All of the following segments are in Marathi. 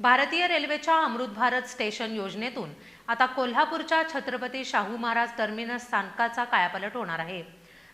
भारतीय रेल्वेच्या अमृत भारत स्टेशन योजनेतून आता कोल्हापूरच्या छत्रपती शाहू महाराज टर्मिनस स्थानकाचा कायापालट होणार आहे.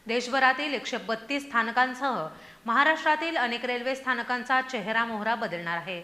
देशभरातील एकशे बत्तीस स्थानकांसह महाराष्ट्रातील अनेक रेल्वे स्थानकांचा चेहरा मोहरा बदलणार आहे.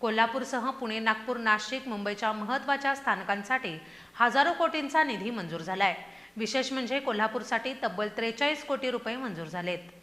कोल्हापूरसह पुणे नागपूर नाशिक मुंबईच्या महत्त्वाच्या स्थानकांसाठी हजारो कोटींचा निधी मंजूर झालाय. विशेष म्हणजे कोल्हापूरसाठी तब्बल त्रेचाळीस कोटी रुपये मंजूर झालेत.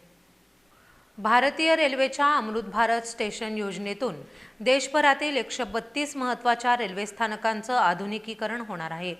भारतीय रेल्वेच्या अमृत भारत स्टेशन योजनेतून देशभरातील एकशे बत्तीस महत्त्वाच्या रेल्वे स्थानकांचं आधुनिकीकरण होणार आहे.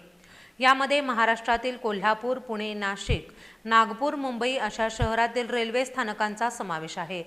यामध्ये महाराष्ट्रातील कोल्हापूर पुणे नाशिक नागपूर मुंबई अशा शहरातील रेल्वे स्थानकांचा समावेश आहे.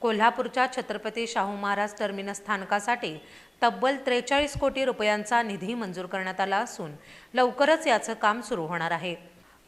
कोल्हापूरच्या छत्रपती शाहू महाराज टर्मिनस स्थानकासाठी तब्बल त्रेचाळीस कोटी रुपयांचा निधी मंजूर करण्यात आला असून लवकरच याचं काम सुरू होणार आहे.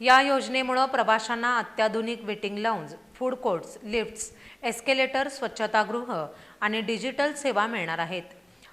या योजनेमुळं प्रवाशांना अत्याधुनिक waiting lounge food courts lifts escalator स्वच्छतागृह आणि डिजिटल सेवा मिळणार आहेत.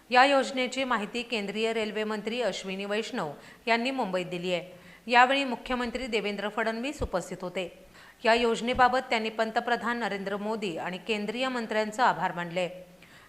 या योजनेची माहिती केंद्रीय रेल्वे मंत्री अश्विनी वैष्णव यांनी मुंबईत दिली आहे. यावेळी मुख्यमंत्री देवेंद्र फडणवीस उपस्थित होते. या योजनेबाबत त्यांनी पंतप्रधान नरेंद्र मोदी आणि केंद्रीय मंत्र्यांचं आभार मानले.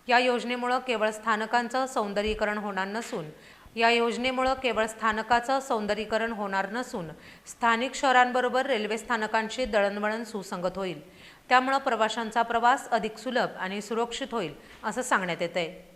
या योजनेमुळं केवळ स्थानकांचं सौंदर्यीकरण होणार नसून या योजनेमुळं केवळ स्थानकाचं सौंदर्यीकरण होणार नसून स्थानिक शहरांबरोबर रेल्वे स्थानकांची दळणवळण सुसंगत होईल. त्यामुळं प्रवाशांचा प्रवास अधिक सुलभ आणि सुरक्षित होईल असं सांगण्यात येत आहे